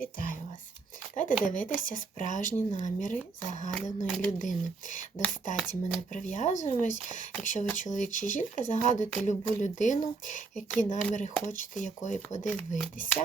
Вітаю вас! Давайте дивитися справжні наміри загаданої людини. До статі ми не прив'язуємось. Якщо ви чоловік чи жінка, загадуйте любу людину, які наміри хочете якої подивитися.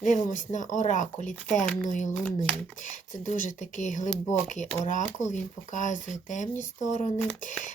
Дивимось на оракулі темної луни. Це дуже такий глибокий оракул, він показує темні сторони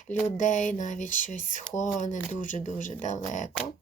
людей, навіть щось сховане дуже-дуже далеко.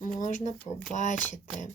Можна побачити.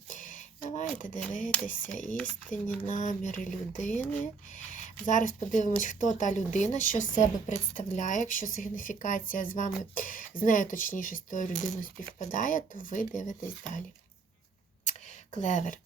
Давайте дивитися істинні наміри людини. Зараз подивимось, хто та людина, що себе представляє. Якщо сигніфікація з вами, з нею точніше, з тою людиною співпадає, то ви дивитесь далі. Клевер.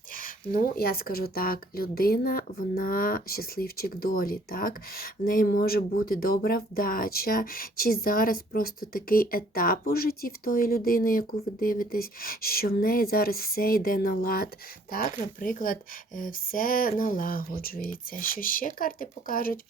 Ну, я скажу так, людина, вона щасливчик долі, так? В неї може бути добра вдача, чи зараз просто такий етап у житті в тої людини, яку ви дивитесь, що в неї зараз все йде на лад. Так, наприклад, е, все налагоджується. Що ще карти покажуть?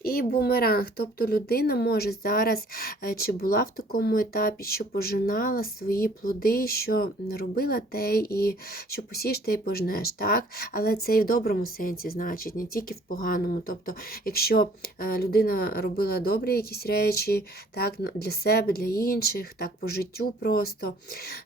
І бумеранг. Тобто людина може зараз, е, чи була в такому етапі, що пожинала свої плоди, що робила те, і що посієш, і пожнеш. так? Але це і в доброму сенсі значить, не тільки в поганому. Тобто, якщо е, людина робила добрі якісь речі так, для себе, для інших, так, по життю просто,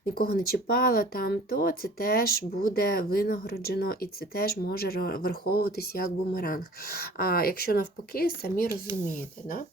нікого не чіпала там, то це теж буде винагороджено і це теж може враховуватись як бумеранг. А якщо навпаки, самі розумієте. Да?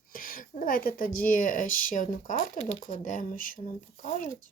Давайте тоді е, ще одну карту докладемо, що нам покажуть.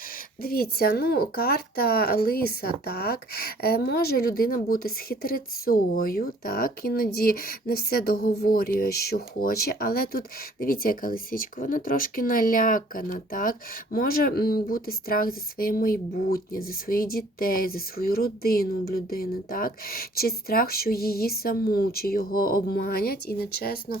Дивіться, ну, карта лиса, так. Е, Може людина бути з хитрецею, так, іноді не все договорює, що хоче, але тут, дивіться, яка лисичка, вона трошки налякана, так. Може бути страх за своє майбутнє, за своїх дітей, за свою родину в людини, так. Чи страх, що її саму, чи його обманять і нечесно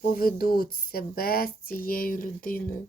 поведуть себе з цією людиною.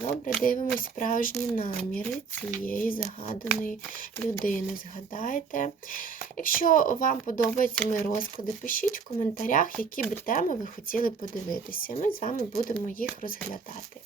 Добре, дивимось справжні наміри цієї загаданої людини. Згадайте. Якщо вам подобаються мої розклади, пишіть в коментарях, які би теми ви хотіли подивитися. Ми з вами будемо їх розглядати.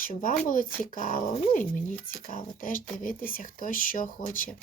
Щоб вам було цікаво, ну і мені цікаво теж дивитися, хто що хоче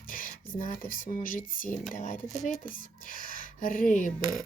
знати в своєму житті. Давайте дивитись. Риби.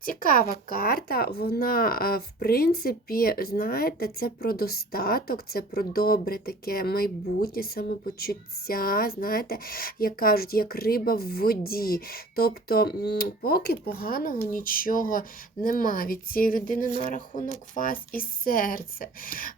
Цікава карта, вона, е, в принципі, знаєте, це про достаток, це про добре таке майбутнє, самопочуття, знаєте, як кажуть, як риба в воді. Тобто, поки поганого нічого нема від цієї людини на рахунок вас і серце.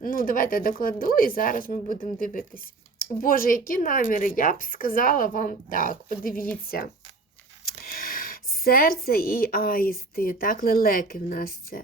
Ну, давайте докладу, і зараз ми будемо дивитись. Боже, які наміри? Я б сказала вам так, подивіться. Серце і аїсти, так, лелеки в нас це.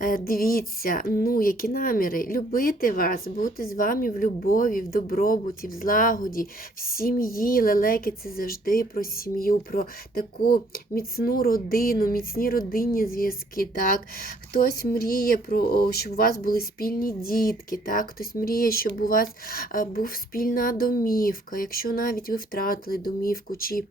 Е, Дивіться, ну, які наміри. Любити вас, бути з вами в любові, в добробуті, в злагоді, в сім'ї. Лелеки це завжди про сім'ю, про таку міцну родину, міцні родинні зв'язки. так. Хтось мріє, про, щоб у вас були спільні дітки, так. Хтось мріє, щоб у вас е, був спільна домівка. Якщо навіть ви втратили домівку чи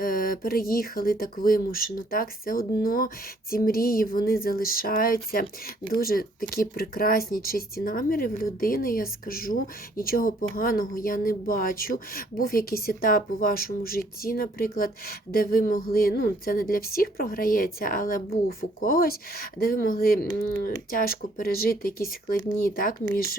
е, переїхали так вимушено, так, все одно ці мрії вони залишаються. Дуже такі прекрасні, чисті наміри в людини, я скажу, нічого поганого я не бачу. Був якийсь етап у вашому житті, наприклад, де ви могли, ну, це не для всіх програється, але був у когось, де ви могли м, тяжко пережити якісь складні так, між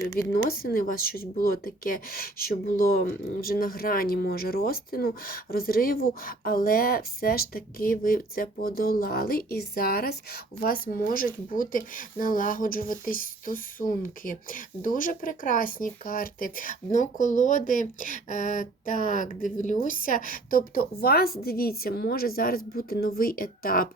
відносини, у вас щось було таке, що було вже на грані, може, розтину, розриву, але все ж таки ви це подолали, і зараз у вас можуть бути налагоджуватись стосунки. Дуже прекрасні карти. Дно колоди, е, так, дивлюся. Тобто, у вас, дивіться, може зараз бути новий етап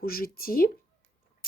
у житті.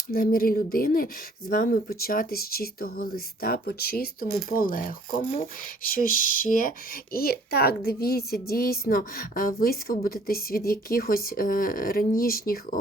Наміри людини з вами почати з чистого листа, по чистому, по легкому, що ще. І так, дивіться, дійсно е, висвободитись від якихось е, ранішніх о,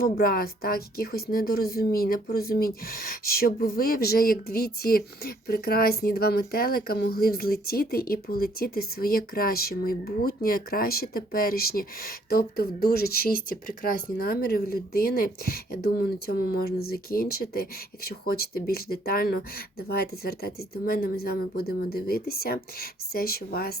образ, так, якихось недорозумінь, непорозумінь, щоб ви вже, як дві ці прекрасні два метелика, могли взлетіти і полетіти своє краще майбутнє, краще теперішнє. Тобто в дуже чисті, прекрасні наміри в людини. Я думаю, на цьому можна закінчити. Якщо хочете більш детально, давайте звертайтесь до мене, ми з вами будемо дивитися все, що вас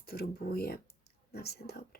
турбує. На все добре.